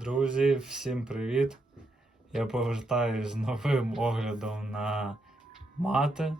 Друзі, всім привіт! Я повертаюсь з новим оглядом на мати.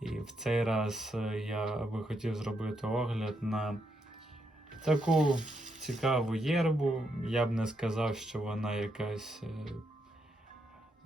І в цей раз е, я би хотів зробити огляд на таку цікаву єрбу. Я б не сказав, що вона якась е,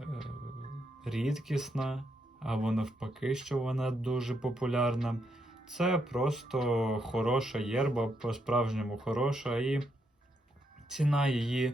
е, рідкісна, або навпаки, що вона дуже популярна. Це просто хороша єрба, по-справжньому хороша, і ціна її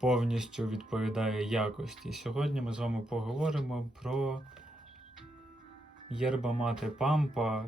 повністю відповідає якості. Сьогодні ми з вами поговоримо про єрба мати пампа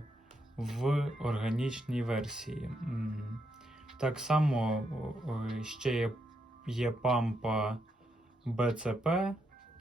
в органічній версії. Так само ще є, пампа БЦП.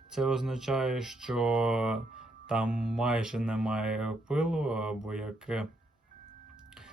Це означає, що там майже немає пилу, або як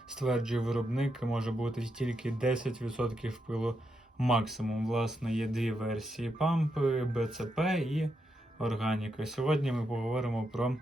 стверджує виробник, може бути тільки 10% пилу максимум. Власне, є дві версії пампи, БЦП і органіка. Сьогодні ми поговоримо про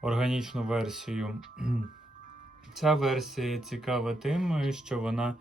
органічну версію. Ця версія цікава тим, що вона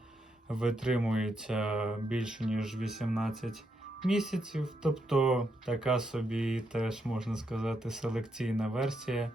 витримується більше ніж 18 місяців, тобто така собі теж можна сказати селекційна версія.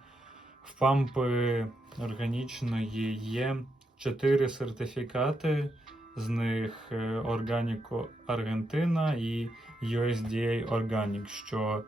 В пампи органічної є 4 сертифікати, з них е, Organico Argentina і USDA Organic, що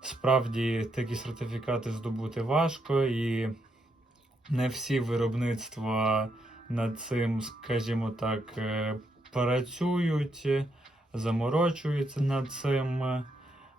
справді такі сертифікати здобути важко, і не всі виробництва над цим, скажімо так, е, працюють, заморочуються над цим,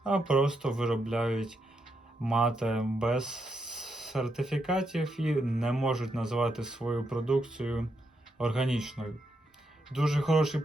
а просто виробляють мати без сертифікатів і не можуть назвати свою продукцію органічною. Дуже хороший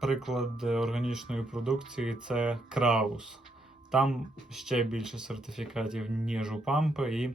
приклад органічної продукції це Краус. Там ще більше сертифікатів, ніж у Пампи, і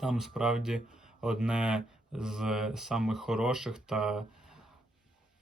там справді одне з самих хороших та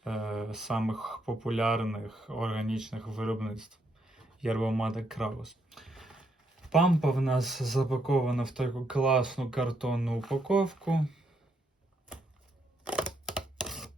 е, самих популярних органічних виробництв Єрбомати Краус. Пампа в нас запакована в таку класну картонну упаковку.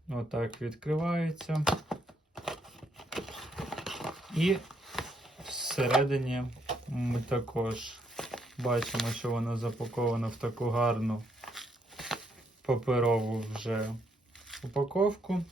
Отак відкривається. І всередині ми також бачимо, що вона запакована в таку гарну паперову вже упаковку.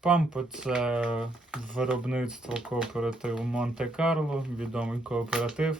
Пампо це виробництво кооперативу Монте-Карло, відомий кооператив.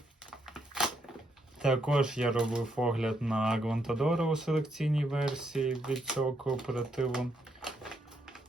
Також я робив огляд на Гвантадора у селекційній версії від цього кооперативу.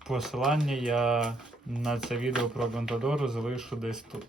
Посилання я на це відео про Гвантадору залишу десь тут.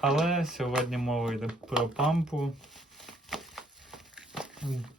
Але сьогодні мова йде про пампу.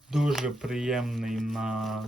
Дуже приємний на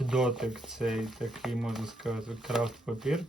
дотик цей такий, можна сказати, крафт папір.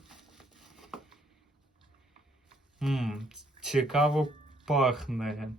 Цікаво пахне,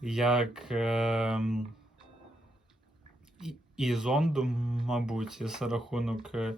як е, і- ізонду, мабуть, за рахунок, е,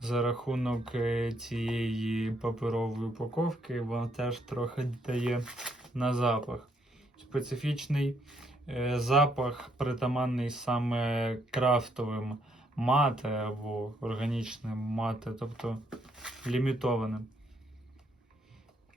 за рахунок е, цієї паперової упаковки, вона теж трохи дає на запах. Специфічний е, запах притаманний саме крафтовим мате або органічним мате, тобто лімітованим.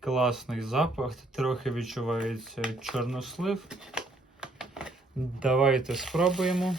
Класний запах, трохи відчувається чорнослив. Давайте спробуємо.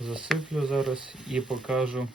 Засиплю зараз і покажу,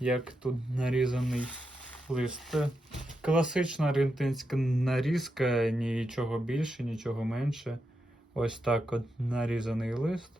як тут нарізаний лист. Класична аргентинська нарізка, нічого більше, нічого менше. Ось так от нарізаний лист.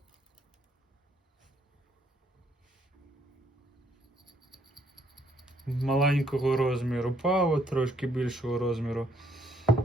Маленького розміру паво, трошки більшого розміру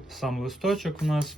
сам листочок у нас.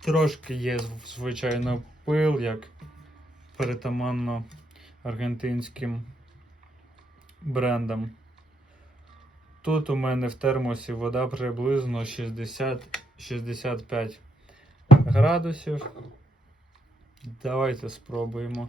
Трошки є, звичайно, пил, як перетаманно аргентинським брендам. Тут у мене в термосі вода приблизно 60-65 градусів. Давайте спробуємо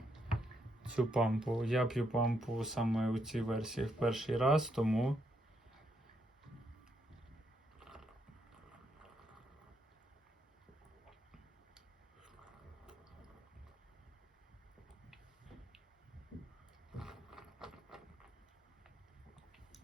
цю пампу. Я п'ю пампу саме у цій версії в перший раз, тому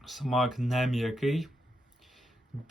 Смак не м'який,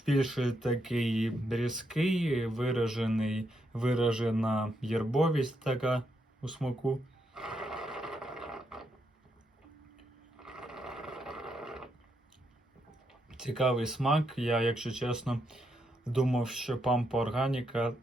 більше такий різкий, виражений, виражена єрбовість така у смаку. Цікавий смак. Я, якщо чесно, думав, що пампа органіка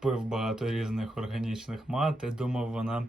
пив багато різних органічних мат і думав, вона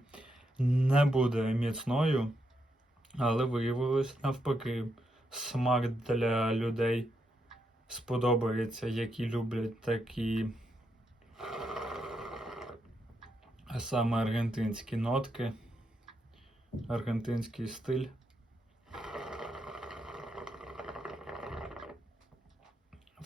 не буде міцною, але виявилось навпаки, смак для людей сподобається, які люблять такі саме аргентинські нотки, аргентинський стиль.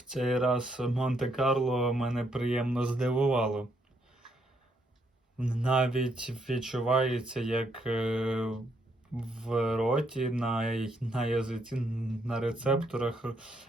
Цей раз Монте-Карло мене приємно здивувало. Навіть відчувається, як е, в роті, на, на язиці, на рецепторах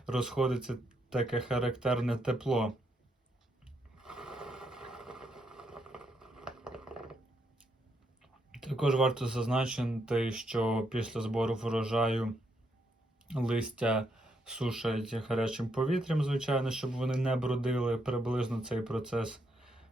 розходиться таке характерне тепло. Також варто зазначити, що після збору врожаю листя сушать гарячим повітрям, звичайно, щоб вони не брудили. Приблизно цей процес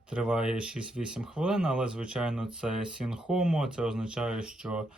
триває 6-8 хвилин, але, звичайно, це сінхомо. Це означає, що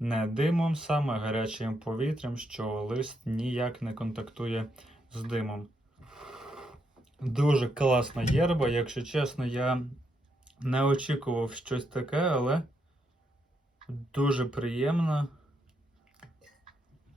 не димом, саме гарячим повітрям, що лист ніяк не контактує з димом. Дуже класна єрба, якщо чесно, я не очікував щось таке, але дуже приємно.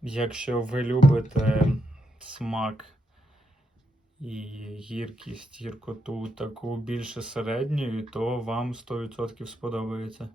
Якщо ви любите смак і гіркість, гіркоту таку більше середньою, то вам 100% сподобається.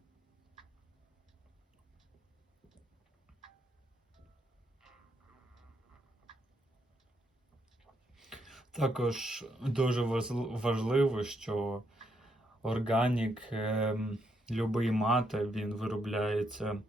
Також дуже важливо, що органік, ем, любий мате, він виробляється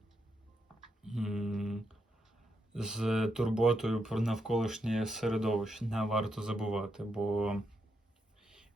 з турботою про навколишнє середовище. Не варто забувати, бо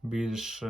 більш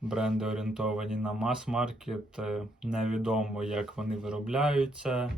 бренди орієнтовані на мас-маркет, невідомо, як вони виробляються.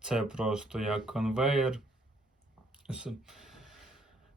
Це просто як конвейер.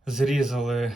Зрізали,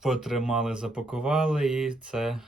потримали, запакували, і це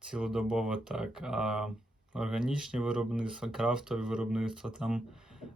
цілодобово так. А органічні виробництва, крафтові виробництва, там,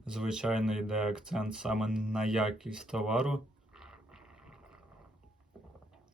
звичайно, йде акцент саме на якість товару.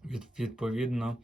Від, відповідно,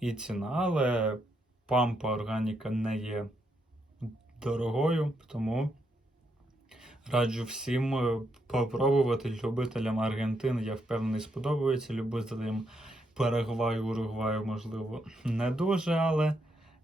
і ціна, але пампа органіка не є дорогою, тому раджу всім е, попробувати любителям Аргентини. Я впевнений, сподобається. Любителям Парагваю, Уругваю, можливо, не дуже, але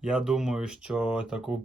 я думаю, що таку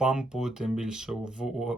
пампу, тим більше в,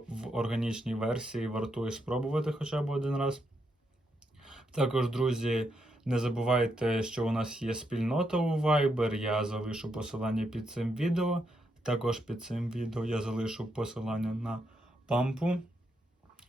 в органічній версії, вартує спробувати хоча б один раз. Також, друзі, не забувайте, що у нас є спільнота у Viber. Я залишу посилання під цим відео. Також під цим відео я залишу посилання на пампу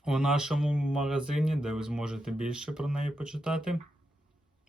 у нашому магазині, де ви зможете більше про неї почитати.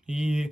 І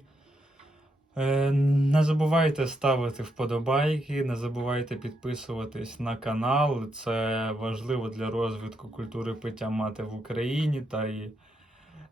не забувайте ставити вподобайки, не забувайте підписуватись на канал. Це важливо для розвитку культури пиття мати в Україні та і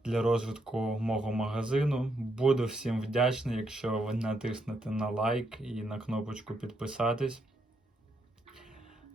для розвитку мого магазину. Буду всім вдячний, якщо ви натиснете на лайк і на кнопочку підписатись.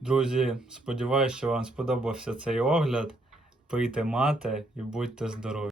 Друзі, сподіваюся, що вам сподобався цей огляд. Пийте мати і будьте здорові!